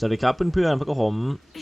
สวัสดีครับเพื่อนๆพบกับผม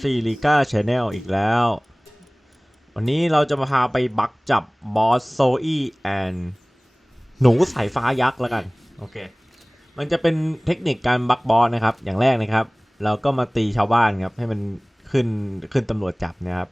ซีริก้าชาแนลอีกแล้ว วันนี้เราจะมาพาไปบักจับบอสโซอี้แอนหนูสายฟ้ายักษ์แล้วกัน โอเค มันจะเป็นเทคนิคการบักบอสนะครับ อย่างแรกนะครับ เราก็มาตีชาวบ้านครับ ให้มันขึ้นขึ้นตำรวจจับนะครับ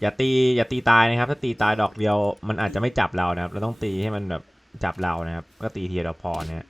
อย่าตีอย่าตีตายนะครับ ถ้าตีตายดอกเดียวมันอาจจะไม่จับเรานะครับ เราต้องตีให้มันแบบจับเรานะครับ ก็ตีทีเดียวพอเนะฮะ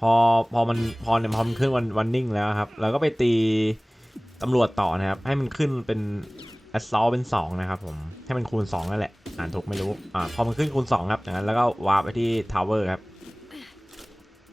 พอพอมันพอเนี่ยพอมันขึ้นวันวันนิ่งแล้วครับเราก็ไปตีตำรวจต่อนะครับ ให้มันขึ้นเป็น assault เป็น 2 นะครับผมให้มันคูณ 2 นั่นแหละ อ่านถูกไม่รู้อ่าพอมันขึ้นคูณ 2 ครับจากนั้นแล้วก็วาร์ปไปที่ทาวเวอร์ครับ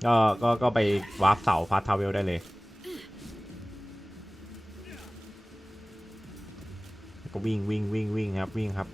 ก็ก็ก็ไปวาร์ปเสาฟาทาวเวลได้เลยก็วิ่งวิ่งวิ่งวิ่งครับวิ่งครับ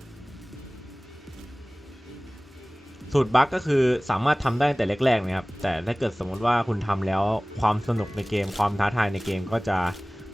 สูตรบั๊กก็คือสามารถทำได้แต่แรกๆนะครับ แต่ถ้าเกิดสมมติว่าคุณทำแล้วความสนุกในเกม ความท้าทายในเกมก็จะ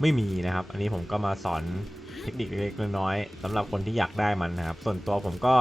ไม่มีนะครับ อันนี้ผมก็มาสอนเทคนิคเล็กๆน้อยๆสำหรับคนที่อยากได้มันนะครับ ส่วนตัวผมก็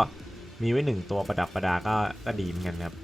มีไว้หนึ่งตัวประดับประดาก็ก็ดีเหมือนกันครับ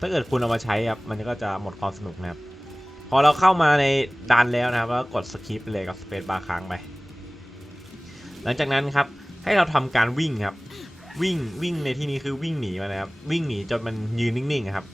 ถ้าเกิดคุณเอามาใช้ครับมันก็จะหมดความสนุกนะครับ พอเราเข้ามาในดันแล้วนะครับแล้วกดสคริปไปเลยกับสเปซบาร์ค้างไป หลังจากนั้นครับให้เราทำการวิ่งครับ วิ่งวิ่งในที่นี้คือวิ่งหนีมานะครับ วิ่งหนีจนมันยืนนิ่งๆครับ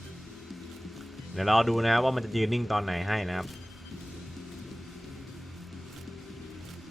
เดี๋ยวรอดูนะว่ามันจะยืนนิ่งตอนไหนให้นะครับ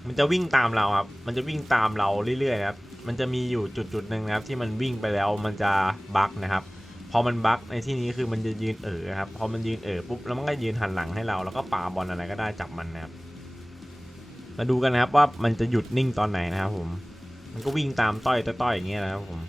มันจะวิ่งตามเราครับ มันจะวิ่งตามเราเรื่อยๆนะครับ มันจะมีอยู่จุดๆหนึ่งนะครับ ที่มันวิ่งไปแล้วมันจะบั๊กนะครับ พอมันบั๊กในที่นี้คือมันจะยืนเอ๋อครับ พอมันยืนเอ๋อปุ๊บแล้วมันก็ยืนหันหลังให้เราแล้วก็ปาบอลอะไรก็ได้จับมันนะครับ มาดูกันนะครับว่ามันจะหยุดนิ่งตอนไหนนะครับผม มันก็วิ่งตามต้อยต้อยอย่างเงี้ยนะครับผม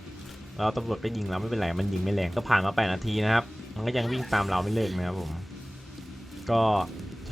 แล้วตำรวจก็ยิงเราไม่เป็นไรมันยิงไม่แรงก็ผ่านมา8นาทีนะครับ มันก็ยังวิ่งตามเราไม่เลิกนะครับผม ก็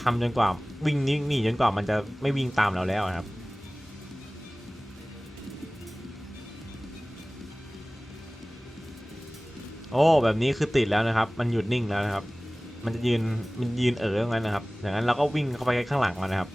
ทำจนกว่าวิ่งหนี่นี่จนกว่ามันจะไม่วิ่งตามเราแล้วครับโอ้แบบนี้คือติดแล้วนะครับ มันหยุดนิ่งแล้วนะครับ มันจะยืนมันยืนเอ๋อตรงนั้นนะครับอย่างนั้นเราก็วิ่งเข้าไปข้างหลังมันนะครับ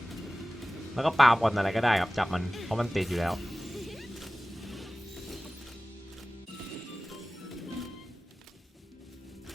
แล้วก็ปาบอลอะไรก็ได้ครับจับมันเพราะมันติดอยู่แล้ว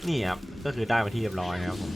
นี่ครับก็คือได้มาที่เรียบร้อยนะครับผม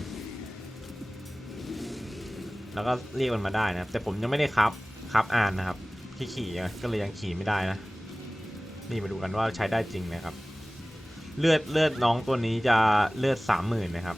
แล้วก็เรียกมันมาได้นะครับแต่ผมยังไม่ได้ครับครับอ่านนะครับที่ขี่ก็เลยยังขี่ไม่ได้นะ นี่มาดูกันว่าใช้ได้จริงนะครับ เลือดเลือดน้องตัวนี้จะเลือดสามหมื่นนะครับ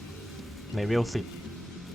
ในเวลสิบ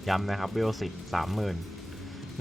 ย้ำนะครับเวลสิบสามหมื่น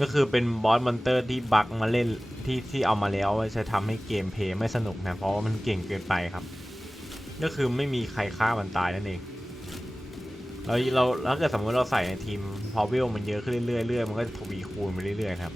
ก็คือเป็นบอสมอนเตอร์ที่บักมาเล่นที่ที่เอามาแล้วจะทำให้เกมเพลย์ไม่สนุกนะเพราะว่ามันเก่งเกินไปครับ ก็คือไม่มีใครฆ่ามันตายนั่นเอง เราเราแล้วเกิดสมมติเราใส่ในทีมพอเวลมันเยอะขึ้นเรื่อยๆเรื่อยมันก็จะทวีคูณไปเรื่อยๆครับ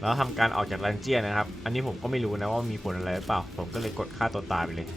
แล้วทำการออกจากรันเจียนนะครับ อันนี้ผมก็ไม่รู้นะว่ามีผลอะไรหรือเปล่า ผมก็เลยกดฆ่าตัวตายไปเลย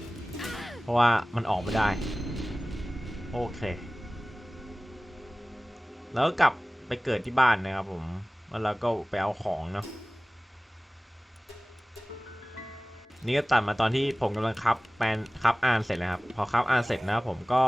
เพราะว่ามันออกไม่ได้ โอเค แล้วกลับไปเกิดที่บ้านนะครับผมแล้วก็ไปเอาของเนาะนี่ก็ตัดมาตอนที่ผมกำลังคับแปลนคับอ่านเสร็จแล้วครับ พอคับอ่านเสร็จนะผมก็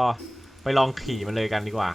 ไปลองขี่มันเลยกันดีกว่า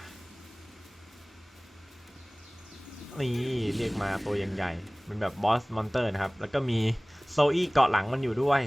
นี่เรียกมาตัวยังใหญ่เป็นแบบบอสมอนเตอร์นะครับ แล้วก็มีโซอี้เกาะหลังมันอยู่ด้วย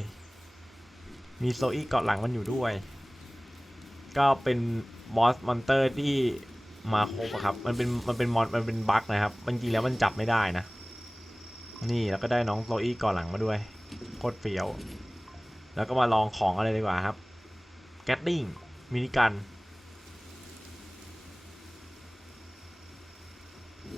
มีโซอี้เกาะหลังมันอยู่ด้วย ก็เป็นบอสมอนเตอร์ที่มาครบครับ มันเป็นมันเป็นมอนมันเป็นบั๊กนะครับจริงแล้วมันจับไม่ได้นะ นี่แล้วก็ได้น้องโซอี้เกาะหลังมาด้วย โคตรเฟี้ยว แล้วก็มาลองของอะไรดีกว่าครับ แกตติ้งมินิกัน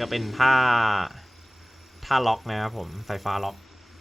ก็เป็นท่าท่าล็อกนะครับผมสายฟ้าล็อก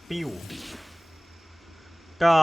ปิ้วก็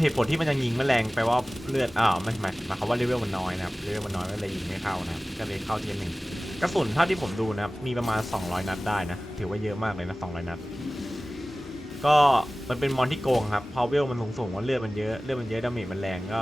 เหตุผลที่มันยังยิงแมลงไปว่าเลือดอ้าวไม่หมายหมายความว่าเลเวลมันน้อยนะครับเลเวลมันน้อยก็เลยยิงไม่เข้านะครับก็เลยเข้าเทียนหนึ่งกระสุนเท่าที่ผมดูนะครับมีประมาณ 200 นัดได้นะถือว่าเยอะมากเลยนะ200 นัด ก็มันเป็นมอนที่โกงครับพอเวลมันสูงสูงๆว่าเลือดมันเยอะเลือดมันเยอะดาเมจมันแรงก็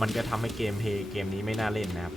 มันจะทำให้เกมเพย์เกมนี้ไม่น่าเล่นนะครับ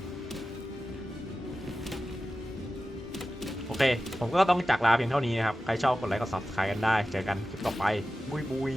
โอเค ผมก็ต้องจากลาเพียงเท่านี้นะครับ ใครชอบกดไลค์กด subscribe กันได้ เจอกันคลิปต่อไป บุยบุย